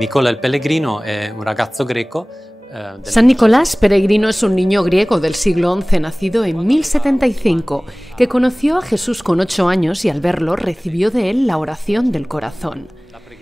Nicola Pellegrino greco eh, San Nicolás Peregrino es un niño griego del siglo XI nacido en 1075 que conoció a Jesús con ocho años y al verlo recibió de él la oración del corazón.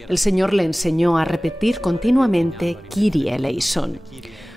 El Señor le enseñó a repetir continuamente Kyrie eleison.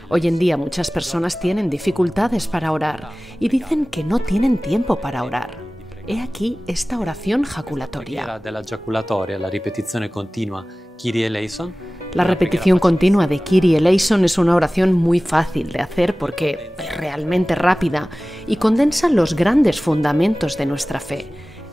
Hoy en día muchas personas tienen dificultades para orar y dicen que no tienen tiempo para orar. He aquí esta oración jaculatoria. della giaculatoria, la ripetizione continua Kyrie eleison. La repetición continua de Kyrie eleison es una oración muy fácil de hacer porque es realmente rápida y condensa los grandes fundamentos de nuestra fe.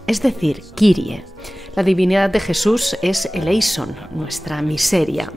Es decir, Kyrie. La divinidad de Jesús es eleison, nuestra miseria.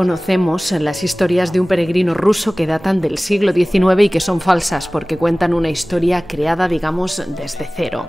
Conocemos las historias de un peregrino ruso que datan del siglo XIX y que son falsas porque cuentan una historia creada, digamos, desde cero,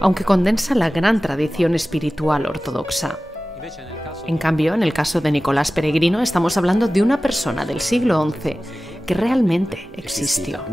aunque condensa la gran tradición espiritual ortodoxa. En cambio, en el caso de Nicolás Peregrino, estamos hablando de una persona del siglo XI que realmente existió.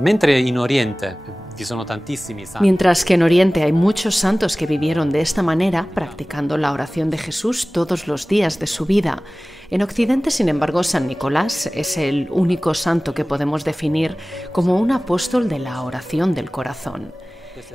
Mientras que en Oriente hay muchos santos que vivieron de esta manera, practicando la oración de Jesús todos los días de su vida, en Occidente, sin embargo, San Nicolás es el único santo que podemos definir como un apóstol de la oración del corazón.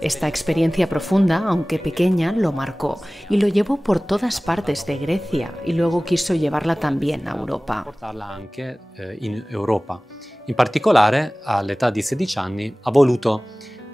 Esta experiencia profunda, aunque pequeña, lo marcó y lo llevó por todas partes de Grecia y luego quiso llevarla también a Europa. anche eh, in Europa. In particolare, all'età di 16 anni, ha voluto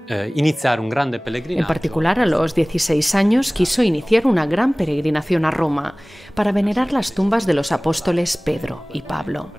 eh, iniziare un grande pellegrinaggio. En particular, a los 16 años quiso iniciar una gran peregrinación a Roma para venerar las tumbas de los apóstoles Pedro y Pablo.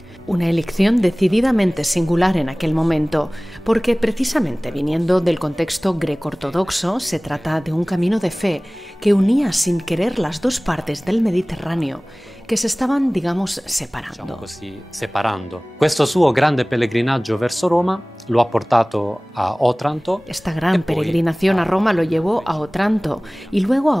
Una elección decididamente singular en aquel momento, porque precisamente viniendo del contexto greco-ortodoxo, se trata de un camino de fe que unía sin querer las dos partes del Mediterráneo, que se estaban, digamos, diciamo separando. così, separando. Questo suo grande pellegrinaggio verso Roma lo ha portato a Otranto. Esta gran peregrinación a Roma lo llevó a Otranto y luego a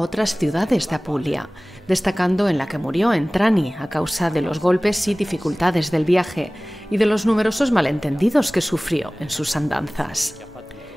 otras ciudades de Apulia, destacando en la que murió en Trani a causa de los golpes y dificultades del viaje y de los numerosos malentendidos que sufrió en sus andanzas.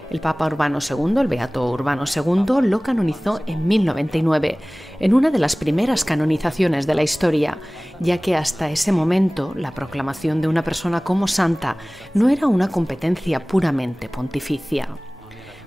El Papa Urbano II, el Beato Urbano II, lo canonizó en 1099, en una de las primeras canonizaciones de la historia, ya que hasta ese momento la proclamación de una persona como santa no era una competencia puramente pontificia.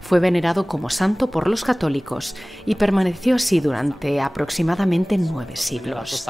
Fue venerado como santo por los católicos y permaneció así durante aproximadamente nueve siglos.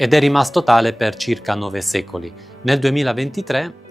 ed è rimasto tale per circa nove secoli. Nel 2023 gli ortodossi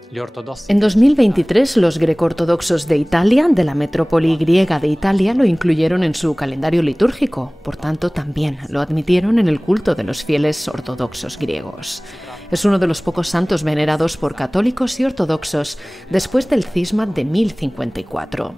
En 2023, los greco-ortodoxos de Italia, de la metrópoli griega de Italia, lo incluyeron en su calendario litúrgico, por tanto también lo admitieron en el culto de los fieles ortodoxos griegos. Es uno de los pocos santos venerados por católicos y ortodoxos después del cisma de 1054.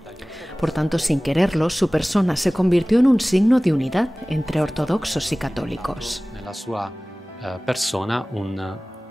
Por tanto, sin quererlo, su persona se convirtió en un signo de unidad entre ortodoxos y católicos. eh, persona un,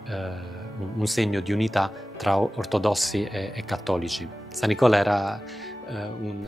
un- un segno di unità tra ortodossi e, e cattolici. San Nicola era eh, un,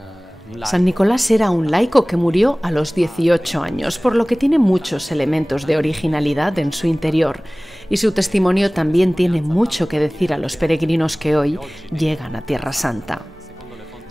un laico. San Nicolás era un laico que murió a los 18 años, por lo que tiene muchos elementos de originalidad en su interior. Y su testimonio también tiene mucho que decir a los peregrinos que hoy llegan a Tierra Santa.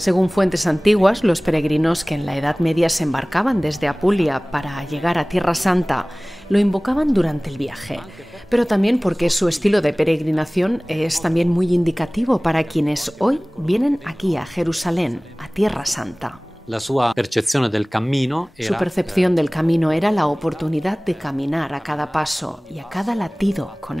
Según fuentes antiguas, los peregrinos que en la Edad Media se embarcaban desde Apulia para llegar a Tierra Santa lo invocaban durante el viaje, pero también porque su estilo de peregrinación es también muy indicativo para quienes hoy vienen aquí a Jerusalén, a Tierra Santa. La sua percezione del cammino Su era percepción del camino era la oportunidad de caminar a cada paso y a cada latido con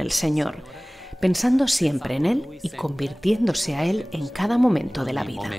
el Señor, pensando siempre en Él y convirtiéndose a Él en cada momento de la vida.